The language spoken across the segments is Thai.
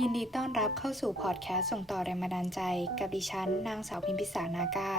ยินดีต้อนรับเข้าสู่พอดแคสต์ส่งต่อแรงบันดาลใจ กับดิฉัน นางสาวพิมพิสานาก้า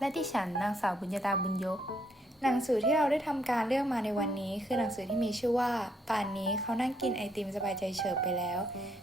และดิฉันนางสาวบุญญาตาบุญยก หนังสือที่เราได้ทำการเลือกมาในวันนี้ คือหนังสือที่มีชื่อว่าป่านนี้เขานั่งกินไอติมสบายใจเฉิบไปแล้ว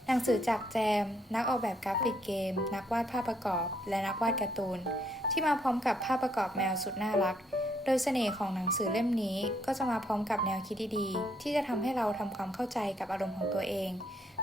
หนังสือจากแจม นักออกแบบกราฟิกเกม นักวาดภาพประกอบ และนักวาดการ์ตูน ที่มาพร้อมกับภาพประกอบแมวสุดน่ารักโดยเสน่ห์ของหนังสือเล่มนี้ก็จะมาพร้อมกับแนวคิดดีๆ ที่จะทำให้เราทำความเข้าใจกับอารมณ์ของตัวเอง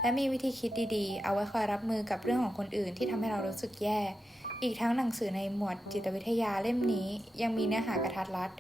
และมีวิธีคิดดีๆ เอาไว้คอยรับมือกับเรื่องของคนอื่นที่ทำให้เรารู้สึกแย่ อีกทั้งหนังสือในหมวดจิตวิทยาเล่มนี้ ยังมีเนื้อหากระทัดรัด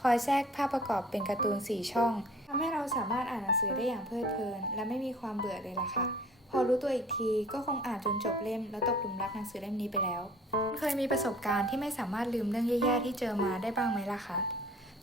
คอยแทรกภาพประกอบเป็นการ์ตูนสี่ช่องทำให้เราสามารถอ่านหนังสือได้อย่างเพลิดเพลิน และไม่มีความเบื่อเลยล่ะค่ะ พอรู้ตัวอีกทีก็คงอ่านจนจบเล่ม แล้วตกหลุมรักหนังสือเล่มนี้ไปแล้ว เคยมีประสบการณ์ที่ไม่สามารถลืมเรื่องแย่ๆที่เจอมาได้บ้างไหมล่ะคะ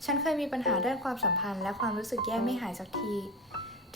ฉันเคยมีปัญหาด้านความสัมพันธ์และความรู้สึกแย่ไม่หายสักที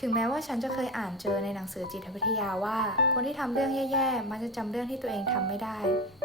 ถึงแม้ว่าฉันจะเคยอ่านเจอในหนังสือจิตวิทยาว่า คนที่ทำเรื่องแย่ๆ มันจะจำเรื่องที่ตัวเองทำไม่ได้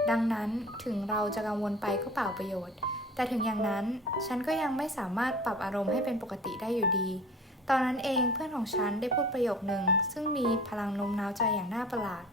ดังนั้นถึงเราจะกังวลไปก็เปล่าประโยชน์ แต่ถึงอย่างนั้นฉันก็ยังไม่สามารถปรับอารมณ์ให้เป็นปกติได้อยู่ดี ตอนนั้นเองเพื่อนของฉันได้พูดประโยคหนึ่งซึ่งมีพลังโน้มน้าวใจอย่างน่าประหลาด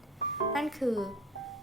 นั่นคือ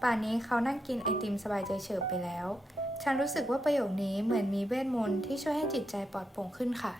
ป่านนี้เขานั่งกินไอติมสบายใจเฉิบไปแล้ว ฉันรู้สึกว่าประโยคนี้เหมือนมีเวทมนต์ที่ช่วยให้จิตใจปลอดโปร่งขึ้นค่ะ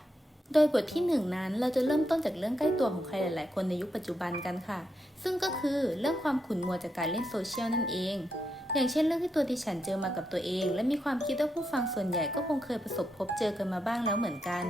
โดยบทที่หนึ่งนั้นเราจะเริ่มต้นจากเรื่องใกล้ตัวของใครหลาย ๆ คนในยุคปัจจุบันกันค่ะ ซึ่งก็คือเรื่องความขุ่นมัวจากการเล่นโซเชียลนั่นเอง อย่างเช่นเรื่องที่ตัวดิฉันเจอมากับตัวเอง และมีความคิดว่าผู้ฟังส่วนใหญ่ก็คงเคยประสบพบเจอกันมาบ้างแล้วเหมือนกัน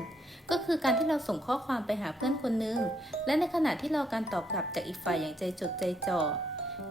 ก็คือการที่เราส่งข้อความไปหาเพื่อนคนนึง และในขณะที่เราการตอบกลับจากอีกฝ่ายอย่างใจจดใจจ่อ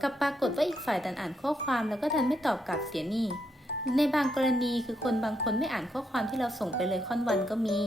กับปรากฏว่าอีกฝ่ายดันอ่านข้อความแล้วก็ทันไม่ตอบกลับเสียนี่ในบางกรณีคือคนบางคนไม่อ่านข้อความที่เราส่งไปเลยค่อนวันก็มี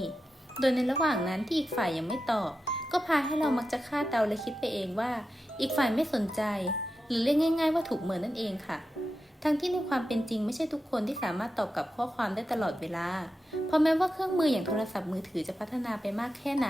โดยในระหว่างนั้นที่อีกฝ่ายยังไม่ตอบ ก็พาให้เรามักจะคาดเดาและคิดไปเองว่า อีกฝ่ายไม่สนใจ หรือเรียกง่าย ๆ ว่าถูกเหมือนนั่นเองค่ะ ทั้งที่ในความเป็นจริงไม่ใช่ทุกคนที่สามารถตอบกับข้อความได้ตลอดเวลา เพราะแม้ว่าเครื่องมืออย่างโทรศัพท์มือถือจะพัฒนาไปมากแค่ไหน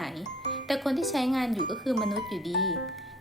แต่คนที่ใช้งานอยู่ก็คือมนุษย์อยู่ดี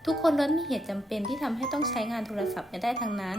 ทุกคนล้วนมีเหตุจำเป็นที่ทำให้ต้องใช้งานโทรศัพท์ไม่ได้ทั้งนั้น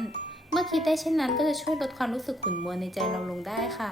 เมื่อคิดได้เช่นนั้นก็จะช่วยลดความรู้สึกขุ่นมัวในใจเราลงได้ค่ะ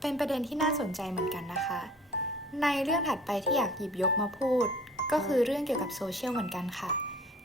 เป็นประเด็นที่น่าสนใจเหมือนกันนะคะ ในเรื่องถัดไปที่อยากหยิบยกมาพูด ก็คือเรื่องเกี่ยวกับโซเชียลเหมือนกันค่ะ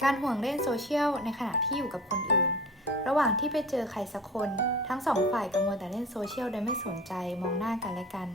การห่วงเล่นโซเชียลในขณะที่อยู่กับคนอื่น ระหว่างที่ไปเจอใครสักคน ทั้งสองฝ่ายกังวลแต่เล่นโซเชียลโดยไม่สนใจมองหน้ากันและกัน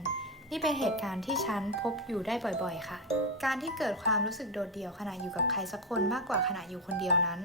นี่เป็นเหตุการณ์ที่ฉันพบอยู่ได้บ่อยๆ ค่ะ การที่เกิดความรู้สึกโดดเดี่ยวขณะอยู่กับใครสักคนมากกว่าขณะอยู่คนเดียวนั้น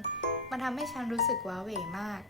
มันทำให้ฉันรู้สึกว้าเหวมาก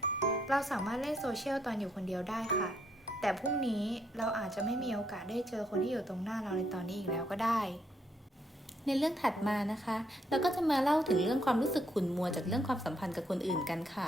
เราสามารถเล่นโซเชียลตอนอยู่คนเดียวได้ค่ะ แต่พรุ่งนี้เราอาจจะไม่มีโอกาสได้เจอคนที่อยู่ตรงหน้าเราในตอนนี้อีกแล้วก็ได้ ในเรื่องถัดมานะคะ เราก็จะมาเล่าถึงเรื่องความรู้สึกขุ่นมัวจากเรื่องความสัมพันธ์กับคนอื่นกันค่ะ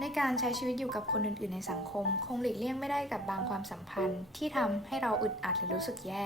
ในการใช้ชีวิตอยู่กับคนอื่น ๆ ในสังคม คงหลีกเลี่ยงไม่ได้กับบางความสัมพันธ์ที่ทำให้เราอึดอัดหรือรู้สึกแย่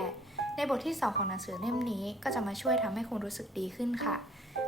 ในบทที่ 2 ของหนังสือเล่มนี้ก็จะมาช่วยทำให้คุณรู้สึกดีขึ้นค่ะ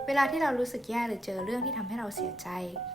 เวลาที่เรารู้สึกแย่หรือเจอเรื่องที่ทำให้เราเสียใจ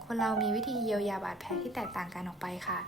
คนเรามีวิธีเยียวยาบาดแผลที่แตกต่างกันออกไปค่ะ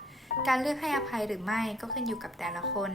การเลือกให้อภัยหรือไม่ก็ขึ้นอยู่กับแต่ละคน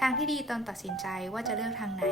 ทางที่ดีตอนตัดสินใจว่าจะเลือกทางไหน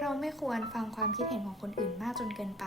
เราไม่ควรฟังความคิดเห็นของคนอื่นมากจนเกินไป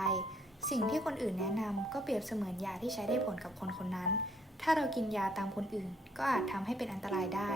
สิ่งที่คนอื่นแนะนำก็เปรียบเสมือนยาที่ใช้ได้ผลกับคนคนนั้น ถ้าเรากินยาตามคนอื่น ก็อาจทำให้เป็นอันตรายได้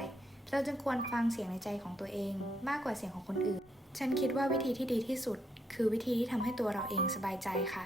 เราจึงควรฟังเสียงในใจของตัวเอง มากกว่าเสียงของคนอื่น ฉันคิดว่าวิธีที่ดีที่สุด คือวิธีที่ทำให้ตัวเราเองสบายใจค่ะ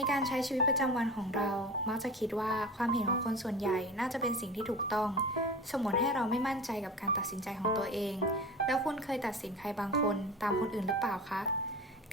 ในการใช้ชีวิตประจำวันของเรา มักจะคิดว่าความเห็นของคนส่วนใหญ่น่าจะเป็นสิ่งที่ถูกต้อง สมมติให้เราไม่มั่นใจกับการตัดสินใจของตัวเอง แล้วคุณเคยตัดสินใครบางคนตามคนอื่นหรือเปล่าคะ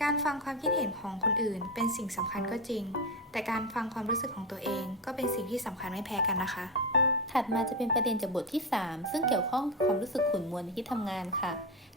การฟังความคิดเห็นของคนอื่น เป็นสิ่งสำคัญก็จริง แต่การฟังความรู้สึกของตัวเอง ก็เป็นสิ่งที่สำคัญไม่แพ้กันนะคะ ถัดมาจะเป็นประเด็นจากบทที่ 3 ซึ่งเกี่ยวข้องกับความรู้สึกขุ่นมัวในที่ทำงานค่ะ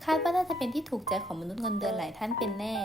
คาดว่าน่าจะเป็นที่ถูกใจของมนุษย์เงินเดือนหลายท่านเป็นแน่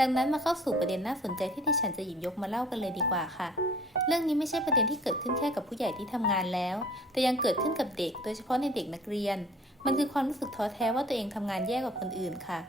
ดังนั้นมาเข้าสู่ประเด็นน่าสนใจที่ดิฉันจะหยิบยกมาเล่ากันเลยดีกว่าค่ะ เรื่องนี้ไม่ใช่ประเด็นที่เกิดขึ้นแค่กับผู้ใหญ่ที่ทำงานแล้ว แต่ยังเกิดขึ้นกับเด็ก โดยเฉพาะในเด็กนักเรียน มันคือความรู้สึกท้อแท้ว่าตัวเองทำงานแย่กว่าคนอื่นค่ะ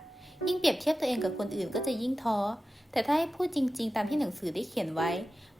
ยิ่งเปรียบเทียบตัวเองกับคนอื่นก็จะยิ่งท้อ แต่ถ้าให้พูดจริง ๆ ตามที่หนังสือได้เขียนไว้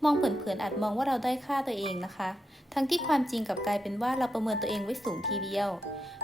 มองเผินๆอาจมองว่าเราด้อยค่าตัวเองนะคะ ทั้งที่ความจริงกับกลายเป็นว่าเราประเมินตัวเองไว้สูงทีเดียว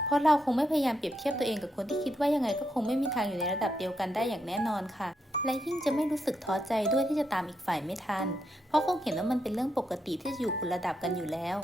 เพราะเราคงไม่พยายามเปรียบเทียบตัวเองกับคนที่คิดว่ายังไงก็คงไม่มีทางอยู่ในระดับเดียวกันได้อย่างแน่นอนค่ะ และยิ่งจะไม่รู้สึกท้อใจด้วยที่จะตามอีกฝ่ายไม่ทัน เพราะคงเห็นว่ามันเป็นเรื่องปกติที่จะอยู่คนระดับกันอยู่แล้ว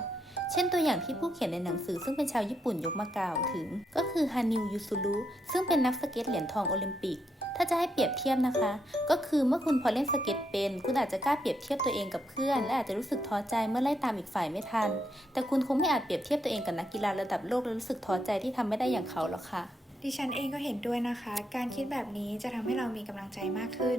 เช่นตัวอย่างที่ผู้เขียนในหนังสือซึ่งเป็นชาวญี่ปุ่นยกมากล่าวถึง ก็คือฮานิวยูซุรุซึ่งเป็นนักสเก็ตเหรียญทองโอลิมปิก ถ้าจะให้เปรียบเทียบนะคะ ก็คือเมื่อคุณพอเล่นสเก็ตเป็น คุณอาจจะกล้าเปรียบเทียบตัวเองกับเพื่อน และอาจจะรู้สึกท้อใจเมื่อไล่ตามอีกฝ่ายไม่ทัน แต่คุณคงไม่อาจเปรียบเทียบตัวเองกับนักกีฬาระดับโลกและรู้สึกท้อใจที่ทำไม่ได้อย่างเขาหรอกค่ะ ดิฉันเองก็เห็นด้วยนะคะ การคิดแบบนี้จะทำให้เรามีกำลังใจมากขึ้น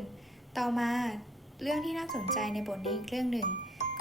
ต่อมาเรื่องที่น่าสนใจในบทนี้อีกเรื่องหนึ่ง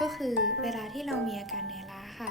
ก็คือเวลาที่เรามีอาการเหนื่อยล้าค่ะ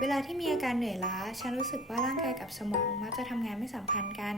เวลาที่มีอาการเหนื่อยล้า ฉันรู้สึกว่าร่างกายกับสมองมักจะทำงานไม่สัมพันธ์กัน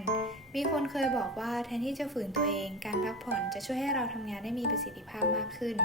มีคนเคยบอกว่าแทนที่จะฝืนตัวเอง การพักผ่อนจะช่วยให้เราทำงานได้มีประสิทธิภาพมากขึ้น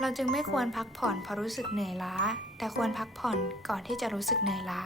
เราจึงไม่ควรพักผ่อนเพราะรู้สึกเหนื่อยล้า แต่ควรพักผ่อนก่อนที่จะรู้สึกเหนื่อยล้า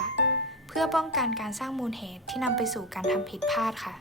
พื่อป้องกันการสร้างมูลเหตุที่นำไปสู่การทำผิดพลาดค่ะ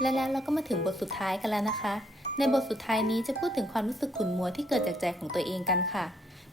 และแล้วเราก็มาถึงบทสุดท้ายกันแล้วนะคะ ในบทสุดท้ายนี้จะพูดถึงความรู้สึกขุ่นมัวที่เกิดจากใจของตัวเองกันค่ะ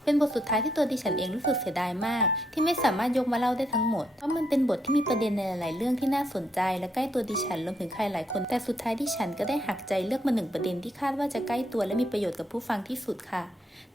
เป็นบทสุดท้ายที่ตัวดิฉันเองรู้สึกเสียดายมาก ที่ไม่สามารถยกมาเล่าได้ทั้งหมดเพราะมันเป็นบทที่มีประเด็นในหลาย ๆ เรื่องที่น่าสนใจ และใกล้ตัวดิฉันรวมถึงใครหลายคน แต่สุดท้ายดิฉันก็ได้หักใจเลือกมาหนึ่งประเด็นที่คาดว่าจะใกล้ตัวและมีประโยชน์กับผู้ฟังที่สุดค่ะ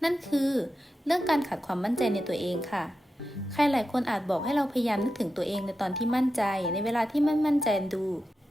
นั่นคือ เรื่องการขาดความมั่นใจในตัวเองค่ะ ใครหลายคนอาจบอกให้เราพยายามนึกถึงตัวเองในตอนที่มั่นใจ ในเวลาที่มั่นมั่นใจดู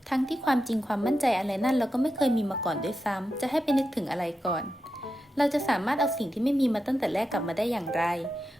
ทั้งที่ความจริงความมั่นใจอะไรนั่นเราก็ไม่เคยมีมาก่อนด้วยซ้ำจะให้ไปนึกถึงอะไรก่อน เราจะสามารถเอาสิ่งที่ไม่มีมาตั้งแต่แรกกลับมาได้อย่างไร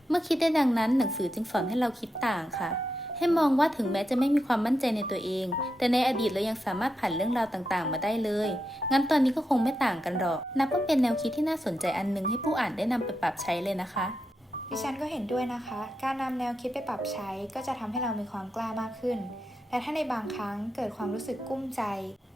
เมื่อคิดได้ดังนั้น หนังสือจึงสอนให้เราคิดต่างค่ะ ให้มองว่าถึงแม้จะไม่มีความมั่นใจในตัวเอง แต่ในอดีตเรายังสามารถผ่านเรื่องราวต่างๆ มาได้เลย งั้นตอนนี้ก็คงไม่ต่างกันหรอก นับว่าเป็นแนวคิดที่น่าสนใจอันหนึงให้ผู้อ่านได้นำไปปรับใช้เลยนะคะ ดิฉันก็เห็นด้วยนะคะ การนำแนวคิดไปปรับใช้ก็จะทำให้เรามีความกล้ามากขึ้น และถ้าในบางครั้งเกิดความรู้สึกกุ้มใจ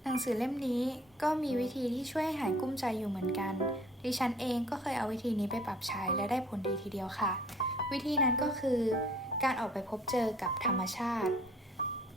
หนังสือเล่มนี้ก็มีวิธีที่ช่วยให้หายกุ้มใจอยู่เหมือนกัน ดิฉันเองก็เคยเอาวิธีนี้ไปปรับใช้และได้ผลดีทีเดียวค่ะ วิธีนั้นก็คือ การออกไปพบเจอกับธรรมชาติ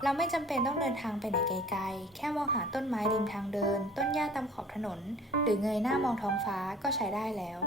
เราไม่จำเป็นต้องเดินทางไปไหนไกลๆ แค่มองหาต้นไม้ริมทางเดิน ต้นหญ้าตามขอบถนน หรือเงยหน้ามองท้องฟ้าก็ใช้ได้แล้ว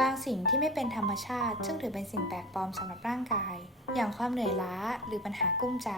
บางสิ่งที่ไม่เป็นธรรมชาติ ซึ่งถือเป็นสิ่งแปลกปลอมสำหรับร่างกาย อย่างความเหนื่อยล้าหรือปัญหากุ้มใจ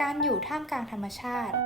การอยู่ท่ามกลางธรรมชาติ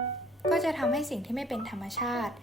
ก็จะทำให้สิ่งที่ไม่เป็นธรรมชาติ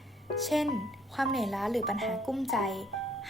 เช่น ความเหนื่อยล้าหรือปัญหากุ้มใจ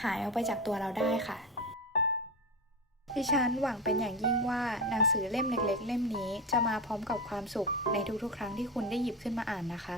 หายออกไปจากตัวเราได้ค่ะดิฉันหวังเป็นอย่างยิ่งว่าหนังสือเล่มเล็ก ๆ เล่มนี้จะมาพร้อมกับความสุขในทุกๆ ครั้งที่คุณได้หยิบขึ้นมาอ่านนะคะ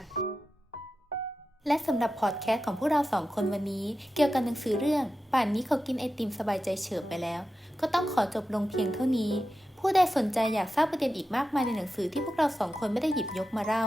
และสำหรับพอดแคสต์ของพวกเราสองคนวันนี้ เกี่ยวกับหนังสือเรื่อง ป่านนี้เขากินไอติมสบายใจเฉิบไปแล้ว ก็ต้องขอจบลงเพียงเท่านี้ ผู้ใดสนใจอยากทราบประเด็นอีกมากมายในหนังสือที่พวกเราสองคนไม่ได้หยิบยกมาเล่า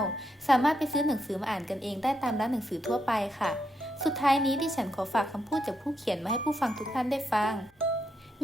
สามารถไปซื้อหนังสือมาอ่านกันเองได้ตามร้านหนังสือทั่วไปค่ะ สุดท้ายนี้ดิฉันขอฝากคำพูดจากผู้เขียนมาให้ผู้ฟังทุกท่านได้ฟัง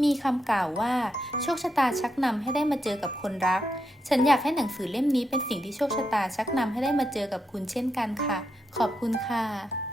มีคำกล่าวว่า โชคชะตาชักนำให้ได้มาเจอกับคนรัก ฉันอยากให้หนังสือเล่มนี้เป็นสิ่งที่โชคชะตาชักนำให้ได้มาเจอกับคุณเช่นกันค่ะ ขอบคุณค่ะ